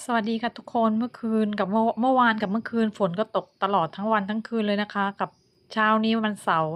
สวัสดีค่ะทุกคนเมื่อคืนกับเมื่อเมื่อวานกับเมื่อคืนฝนก็ตกตลอดทั้งวันทั้งคืนเลยนะคะ กับเช้านี้วันเสาร์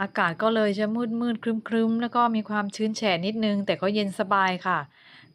อากาศก็เลยจะมืดมืดครึ้มครึ้มแล้วก็มีความชื้นแฉะนิดนึง แต่ก็เย็นสบายค่ะ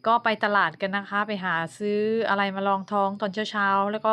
ก็ไปตลาดกันนะคะ ไปหาซื้ออะไรมาลองท้องตอนเช้าๆแล้วก็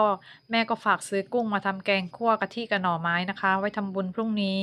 แม่ก็ฝากซื้อกุ้งมาทำแกงคั่วกะทิกับหน่อไม้นะคะ ไว้ทำบุญพรุ่งนี้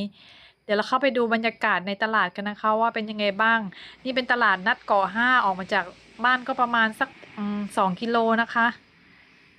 เดี๋ยวเราเข้าไปดูบรรยากาศในตลาดกันนะคะ ว่าเป็นยังไงบ้าง นี่เป็นตลาดนัดก่อห้าออกมาจากบ้านก็ประมาณสัก สองกิโลนะคะ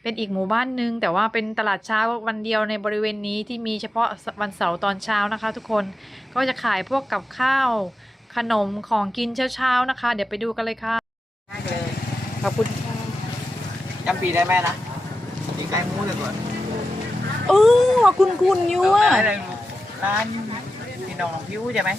เป็นอีกหมู่บ้านหนึ่งแต่ว่าเป็นตลาดเช้าวันเดียวในบริเวณนี้ที่มีเฉพาะวันเสาร์ตอนเช้านะคะ ทุกคนก็จะขายพวกกับข้าวขนมของกินเช้าๆนะคะ เดี๋ยวไปดูกันเลยค่ะมากเลยขอบคุณค่ะจำปีได้ไหมนะปีไก่หมูเลยก่อนเออว่าคุณคุณยูจำอะได้เลยร้านพี่น้องของพิวใช่ไหม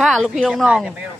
ค่ะ ลูกพี่ลูกน้องจำได้แต่ไม่รู้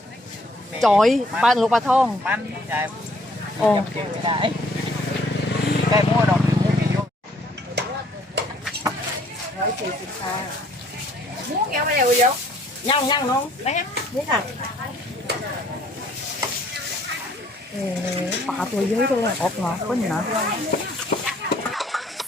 แม่จอยมันปลาลูกปลาทองมันใช่ โอ้เพียงไม่ได้ไก่หมูดอกหมูพี่ยุร้อยสี่สิบห้ามูยังไม่ได้เดียวย่างย่างน้องนะนี่ค่ะโอ้ปลาตัวเยอะเลยออกเหรอเพิ่นนะ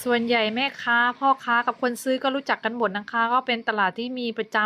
ส่วนใหญ่แม่ค้าพ่อค้ากับคนซื้อก็รู้จักกันหมดนะคะ ก็เป็นตลาดที่มีประจ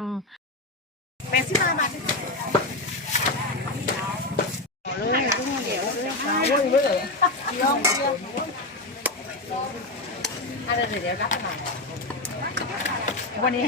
ำเป็นสิบห้าบา วันนี้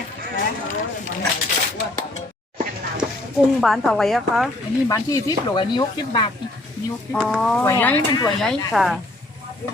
กุ้งบานเท่าไหร่อะคะ อันนี้บานที่ทิพย์หรอกอันนี้หกสิบบาทนี่นี่หกสิบอ๋อตัวใหญ่มันตัวใหญ่ค่ะ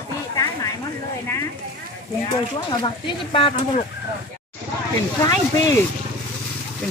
ตีได้หมายมันเลยนะเป็นตัวช่วยเอาบาทสี่สิบบาทนะลูกเป็นไส้พี่เป็น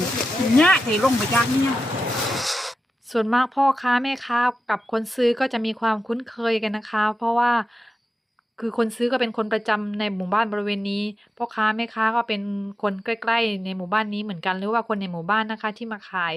เนี้ยที่ลงไปจากเนี่ย ส่วนมากพ่อค้าแม่ค้ากับคนซื้อก็จะมีความคุ้นเคยกันนะคะ เพราะว่าคือคนซื้อก็เป็นคนประจำในหมู่บ้านบริเวณนี้พ่อค้าแม่ค้าก็เป็นคนใกล้ ๆ ในหมู่บ้านนี้เหมือนกันหรือว่าคนในหมู่บ้านนะคะที่มาขาย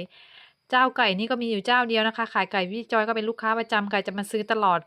เจ้าไก่นี่ก็มีอยู่เจ้าเดียวนะคะ ขายไก่พี่จอยก็เป็นลูกค้าประจำไก่จะมาซื้อตลอด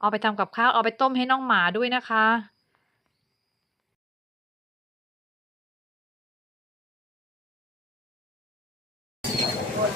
เอาไปทำกับข้าวเอาไปต้มให้น้องหมาด้วยนะคะ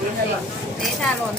นี่ถ้าหล่น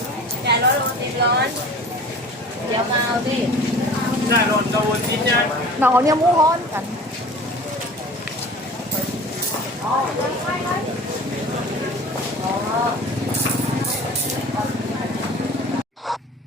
จ่ายร้อยโลติดร้อนเดี๋ยวมาเอาดิได้โดนโดนนิดนึงหนอเนี่ยมูฮ้อนกัน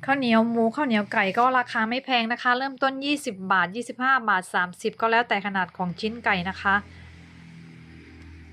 ข้าวเหนียวหมูข้าวเหนียวไก่ก็ราคาไม่แพงนะคะ เริ่มต้น 20 บาท 25 บาท 30 ก็แล้วแต่ขนาดของชิ้นไก่นะคะ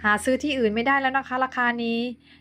หาซื้อที่อื่นไม่ได้แล้วนะคะ ราคานี้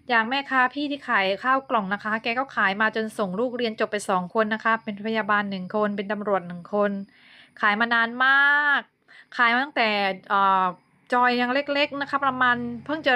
อย่างแม่ค้าพี่ที่ขายข้าวกล่องนะคะ แกก็ขายมาจนส่งลูกเรียนจบไปสองคนนะคะ เป็นพยาบาลหนึ่งคน เป็นตำรวจหนึ่งคน ขายมานานมาก ขายมาตั้งแต่อ่อจอยยังเล็ก ๆนะคะ ประมาณเพิ่งจะ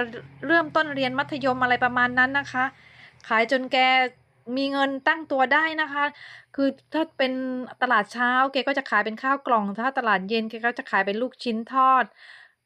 เริ่มต้นเรียนมัธยมอะไรประมาณนั้นนะคะ ขายจนแกมีเงินตั้งตัวได้นะคะ คือถ้าเป็นตลาดเช้าแกก็จะขายเป็นข้าวกล่อง ถ้าตลาดเย็นแกก็จะขายเป็นลูกชิ้นทอด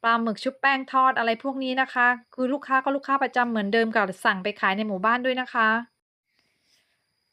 ปลาหมึกชุบแป้งทอดอะไรพวกนี้นะคะ คือลูกค้าก็ลูกค้าประจำเหมือนเดิมกับสั่งไปขายในหมู่บ้านด้วยนะคะ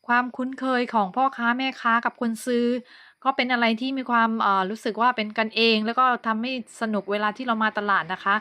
ความคุ้นเคยของพ่อค้าแม่ค้ากับคนซื้อ ก็เป็นอะไรที่มีความเอ่อรู้สึกว่าเป็นกันเอง แล้วก็ทำให้สนุกเวลาที่เรามาตลาดนะคะ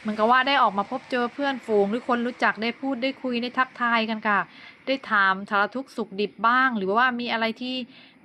เหมือนกับว่าได้ออกมาพบเจอเพื่อนฝูงหรือคนรู้จักได้พูดได้คุยได้ทักทายกันค่ะ ได้ถามสารทุกข์สุขดิบบ้าง หรือว่ามีอะไรที่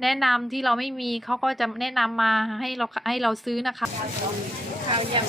แนะนำที่เราไม่มีเขาก็จะแนะนำมาให้เราให้เราซื้อนะคะ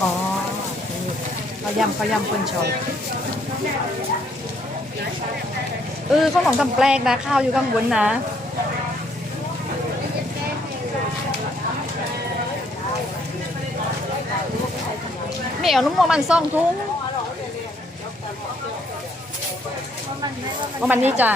อ๋อข้าวยำข้าวยำคนชอบเออข้าวหนองกำแปลกนะข้าวอยู่ข้างบนนะ ม่เอานุ่มอมันซ่องทุ้งอมันนี่จ้ะ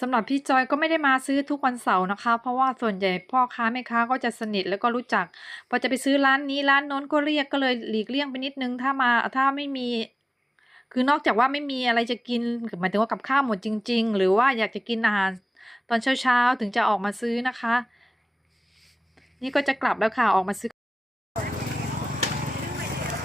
สำหรับพี่จอยก็ไม่ได้มาซื้อทุกวันเสาร์นะคะ เพราะว่าส่วนใหญ่พ่อค้าแม่ค้าก็จะสนิทแล้วก็รู้จัก พอจะไปซื้อร้านนี้ร้านโน้นก็เรียกก็เลยหลีกเลี่ยงไปนิดนึงถ้ามาถ้าไม่มี คือนอกจากว่าไม่มีอะไรจะกินหมายถึงว่ากับข้าวหมดจริง ๆ หรือว่าอยากจะกินอาหารตอนเช้าๆถึงจะออกมาซื้อนะคะ นี่ก็จะกลับแล้วค่ะออกมาซื้อ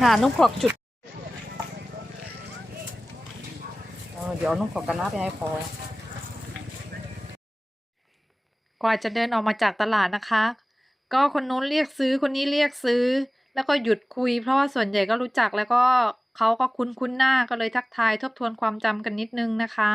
หานุ่งขอกจุดเออเดี๋ยวนุ่งขอกกันนะไปให้พอกว่าจะเดินออกมาจากตลาดนะคะ ก็คนนู้นเรียกซื้อคนนี้เรียกซื้อ แล้วก็หยุดคุย เพราะว่าส่วนใหญ่ก็รู้จักแล้วก็เขาก็คุ้นคุ้นหน้าก็เลยทักทายทบทวนความจำกันนิดนึงนะคะ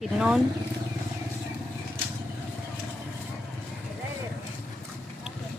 ปิดนอน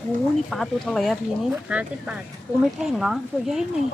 โอ้นี่ปลาตัวเท่าไหร่อะพี่นี่ห้าสิบบาทโอ้ไม่แพงเนาะตัวใหญ่นี่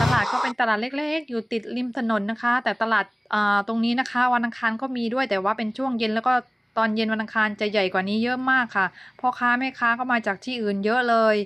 ตลาดก็เป็นตลาดเล็กๆ อยู่ติดริมถนนนะคะ แต่ตลาดอ่าตรงนี้นะคะ วันอังคารก็มีด้วยแต่ว่าเป็นช่วงเย็นแล้วก็ ตอนเย็นวันอังคารจะใหญ่กว่านี้เยอะมากค่ะพ่อค้าแม่ค้าก็มาจากที่อื่นเยอะเลย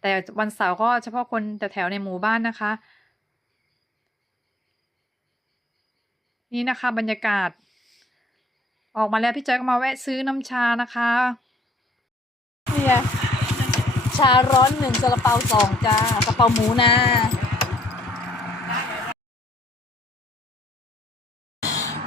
แต่วันเสาร์ก็เฉพาะคนแต่แถวในหมู่บ้านนะคะ นี่นะคะบรรยากาศ ออกมาแล้วพี่จอยก็มาแวะซื้อน้ำชานะคะเนี่ยชาร้อนหนึ่งซาลาเปาสองจ้ากระเป๋าหมูนะ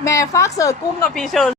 แม่ฟากเสิร์ฟกุ้งกับปีเชิญ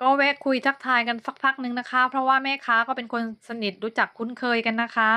ก็แวะคุยทักทายกันสักพักหนึ่งนะคะ เพราะว่าแม่ค้าก็เป็นคนสนิทรู้จักคุ้นเคยกันนะคะ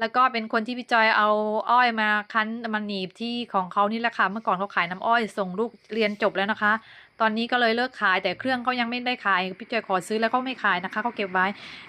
แล้วก็เป็นคนที่พี่จอยเอาอ้อยมาคั้นมาหนีบที่ของเขานี่แหละค่ะเมื่อก่อนเขาขายน้ำอ้อยส่งลูกเรียนจบแล้วนะคะ ตอนนี้ก็เลยเลิกขายแต่เครื่องเขายังไม่ได้ขายพี่จอยขอซื้อแล้วก็ไม่ขายนะคะเขาเก็บไว้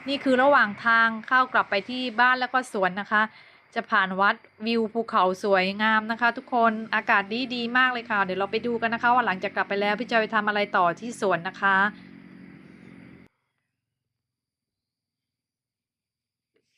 นี่คือระหว่างทางเข้ากลับไปที่บ้านแล้วก็สวนนะคะ จะผ่านวัดวิวภูเขาสวยงามนะคะ ทุกคนอากาศดีดีมากเลยค่ะ เดี๋ยวเราไปดูกันนะคะ ว่าหลังจากกลับไปแล้วพี่จอยไปทำอะไรต่อที่สวนนะคะ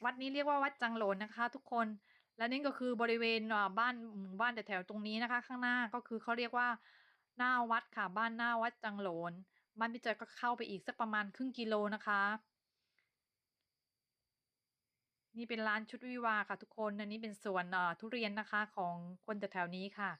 วัดนี้เรียกว่าวัดจังโหลนนะคะ ทุกคนและนี่ก็คือบริเวณบ้านหมู่บ้านแถวๆตรงนี้นะคะ ข้างหน้าก็คือเขาเรียกว่าหน้าวัดค่ะบ้านหน้าวัดจังโหลนบ้านพี่จอยก็เข้าไปอีกสักประมาณครึ่งกิโลนะคะ นี่เป็นร้านชุดวิวาค่ะทุกคนอันนี้เป็นสวนทุเรียนนะคะของคนแถวๆนี้ค่ะ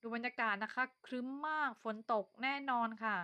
ดูบรรยากาศนะคะ ครึ้มมากฝนตกแน่นอนค่ะ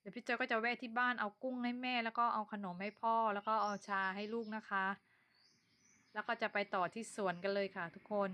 เดี๋ ยวพี่เจอก็จะแวะที่บ้านเอากุ้งให้แม่ แล้วก็เอาขนมให้พ่อ แล้วก็เอาชาให้ลูกนะคะ แล้วก็จะไปต่อที่สวนกันเลยค่ะ ทุกคน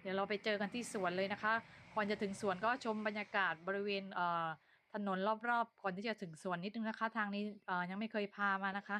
เดี๋ยวเราไปเจอกันที่สวนเลยนะคะก่อนจะถึงสวนก็ชมบรรยากาศบริเวณเอ่อถนนรอบๆก่อนที่จะถึงสวนนิดนึงนะคะ ทางนี้เอ่อยังไม่เคยพามานะคะ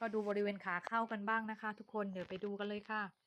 ก็ดูบริเวณขาเข้ากันบ้างนะคะ ทุกคนเดี๋ยวไปดูกันเลยค่ะ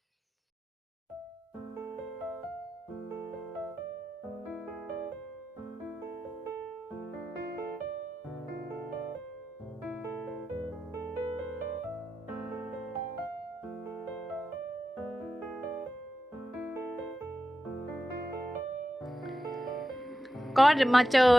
ก็มาเจอ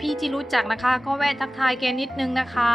พี่ที่รู้จักนะคะ ก็แวะทักทายแกนิดนึงนะคะ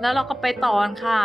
แล้วเราก็ไปต่อนค่ะ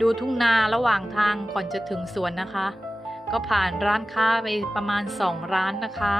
ดูทุ่งนาระหว่างทางก่อนจะถึงสวนนะคะ ก็ผ่านร้านค้าไปประมาณสองร้านนะคะ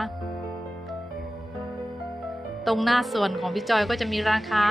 ตรงหน้าสวนของพี่จอยก็จะมีร้านค้า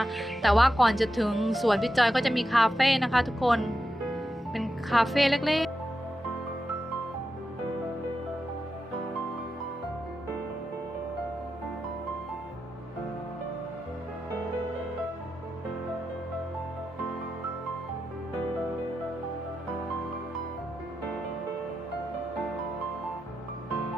แต่ว่าก่อนจะถึงสวนพี่จอยก็จะมีคาเฟ่นะคะ ทุกคน เป็นคาเฟ่เล็ก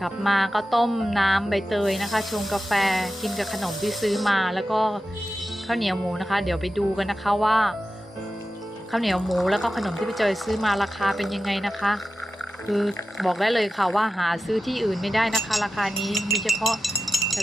กลับมาก็ต้มน้ำใบเตยนะคะ ชงกาแฟกินกับขนมที่ซื้อมาแล้วก็ข้าวเหนียวหมูนะคะ เดี๋ยวไปดูกันนะคะว่าข้าวเหนียวหมูแล้วก็ขนมที่พี่จอยซื้อมาราคาเป็นยังไงนะคะ คือบอกได้เลยค่ะว่าหาซื้อที่อื่นไม่ได้นะคะ ราคานี้มีเฉพาะ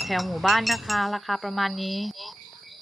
แถวหมู่บ้านนะคะ ราคาประมาณนี้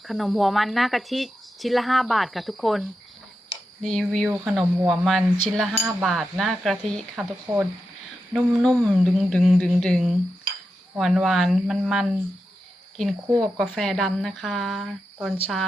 ขนมหัวมันหน้ากะทิชิ้นละห้าบาทค่ะทุกคนรีวิวขนมหัวมันชิ้นละห้าบาทหน้ากะทิค่ะทุกคน นุ่มๆ ดึงดึงดึงดึงหวานหวานมันมันๆกินคู่กับกาแฟดำนะคะ ตอนเช้า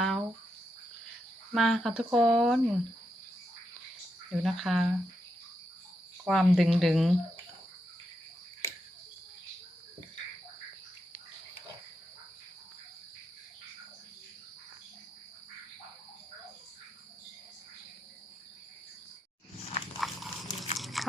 มาค่ะทุกคนดูนะคะ ความดึงดึง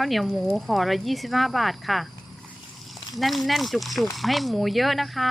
เหนียวหมูห่อละยี่สิบห้าบาทค่ะ แน่นแน่นจุกจุกให้หมูเยอะนะคะ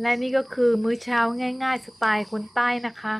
และนี่ก็คือมื้อเช้าง่าย ๆ สไตล์คนใต้นะคะ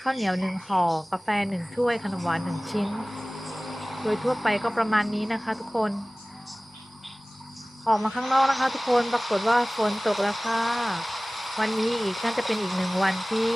ข้าวเหนียวหนึ่งห่อกาแฟหนึ่งถ้วยขนมหวานหนึ่งชิ้น โดยทั่วไปก็ประมาณนี้นะคะทุกคน ออกมาข้างนอกนะคะ ทุกคนปรากฏว่าฝนตกแล้วค่ะ วันนี้อีกน่าจะเป็นอีกหนึ่งวันที่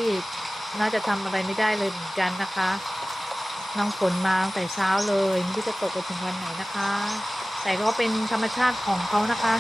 น่าจะทำอะไรไม่ได้เลยเหมือนกันนะคะ น้องฝนมาตั้งแต่เช้าเลยไม่รู้จะตกไปถึงวันไหนนะคะ แต่ก็เป็นธรรมชาติของเขานะคะ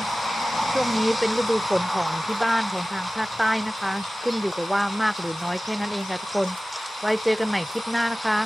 ช่วงนี้เป็นฤดูฝนของที่บ้านของทางภาคใต้นะคะ ขึ้นอยู่กับว่ามากหรือน้อยแค่นั้นเองค่ะทุกคน ไว้เจอกันใหม่คลิปหน้านะคะ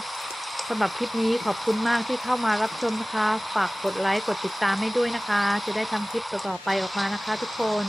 สำหรับคลิปนี้ขอบคุณมากที่เข้ามารับชมนะคะ ฝากกดไลค์กดติดตามให้ด้วยนะคะ จะได้ทำคลิปต่อๆไปออกมานะคะ ทุกคน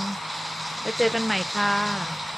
ไว้เจอกันใหม่ค่ะ